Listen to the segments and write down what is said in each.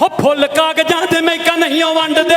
ਹੋ ਫੁੱਲ ਕਾਗਜ਼ਾਂ ਤੇ ਮੈਂ ਕਾ ਨਹੀਂ ਵੰਡਦੇ।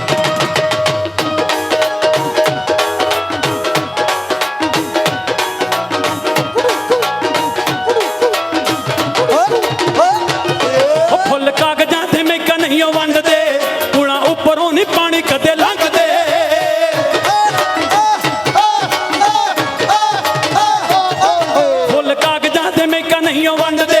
ਨਹੀਂਓ ਵੰਡਦੇ,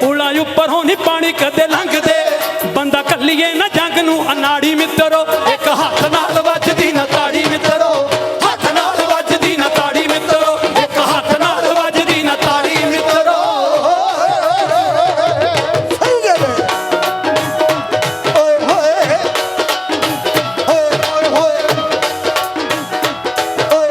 ਪੁਲਾਂ ਉੱਪਰੋਂ ਨਹੀਂ ਪਾਣੀ ਕਦੇ ਲੰਘਦੇ। ਬੰਦਾ ਕੱਲੀਏ ਨਾ ਜੰਗ ਨੂੰ, ਅਨਾੜੀ ਮਿੱਤਰੋ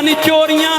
Ani Chorinha.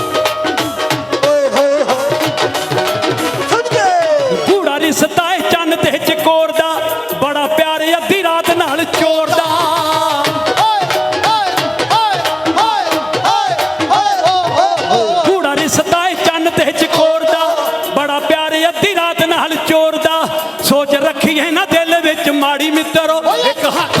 It's a hot.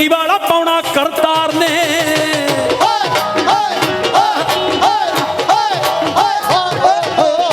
ਨੇਕੀ ਵਾਲਾ ਪਾਉਣਾ ਕਰਤਾਰ ਨੇ?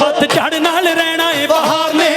ਹੱਥ ਝੜ ਨਾਲ ਰਹਿਣਾ ਏ ਬਹਾਰ ਨੇ।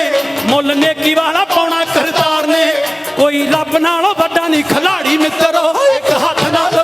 ਮੁੱਲ ਨੇਕੀ ਵਾਲਾ ਪਾਉਣਾ ਕਰਤਾਰ ਨੇ? ਕੋਈ ਰੱਬ ਨਾਲੋਂ ਵੱਡਾ ਨਹੀਂ ਖਿਲਾੜੀ ਮਿੱਤਰੋ, ਇੱਕ ਹੱਥ ਨਾਲ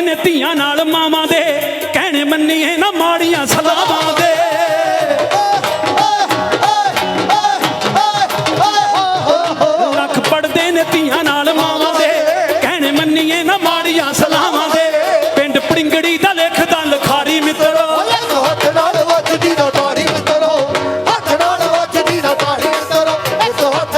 ਨੇ ਧੀਆਂ ਨਾਲ ਮਾਵਾਂ ਦੇ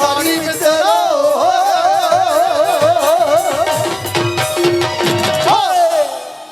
Sorry, Mr.